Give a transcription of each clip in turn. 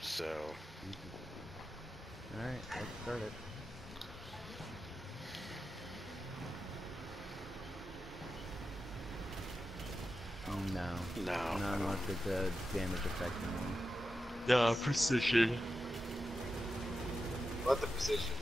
So, Alright, let's start it. Oh, no. no. Not unless it's a damage affecting one. No, precision. What the precision?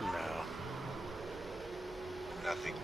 No. Nothing.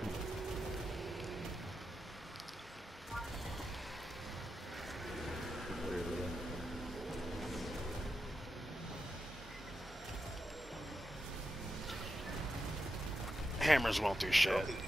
Hammers won't do I shit. don't think,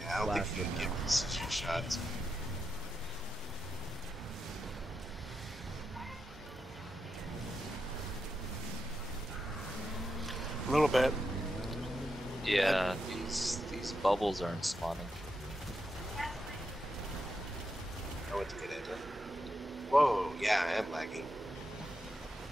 yeah, I don't Last think you can get now. precision shots. A little bit. Yeah, these these bubbles aren't spawning. I went to get it. Whoa, yeah, I am lagging.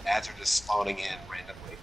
Ads are just spawning in randomly.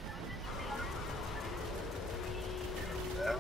No.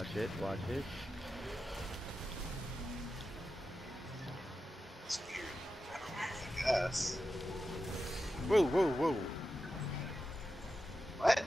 Watch it, watch it. It's weird. I guess. Whoa, whoa, whoa. What?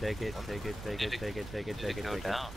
Take it, take it, take Did it, it- take it, take it, Did take it it, go take down?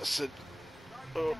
I said, oh.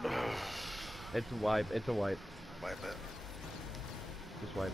It's a wipe, it's a wipe. wipe it. Just wipe.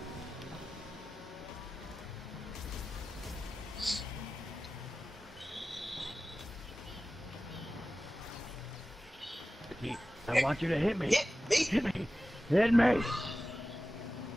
I want you to hit me. Hit me! Hit me. Hit me.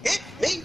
Hit me!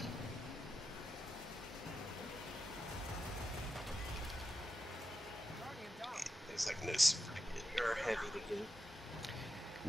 There's like no super to get or heavy to get.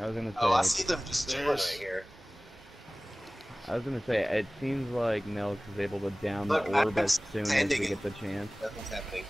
I was gonna say. Oh, I see them just chilling right here. I was gonna say. It seems like Nelk is able to down the Look, I'm orb as soon as standing we it. get the chance. Nothing's happening.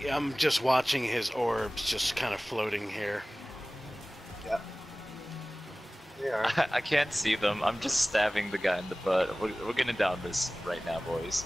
Yeah, I'm just watching his orbs just kind of floating here. Yep. They are. I, I can't see them. I'm just stabbing the guy in the butt. We're, we're gonna down this right now, boys.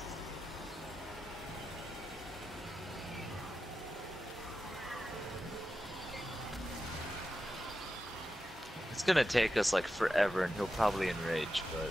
It's gonna take us like forever, and he'll probably enrage, but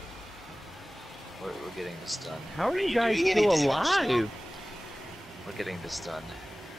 we're, we're getting this done. How are you you guys still damage alive? We're getting this done.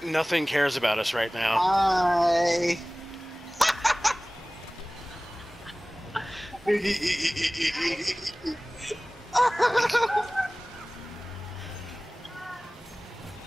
Nothing cares about us right now. Hi.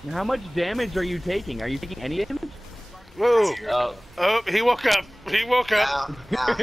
How much damage are you taking? Are you taking any damage? Whoa! Oh, Oh, he woke up! He woke up! Ow, ow.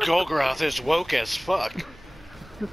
Golgoroth is woke as fuck.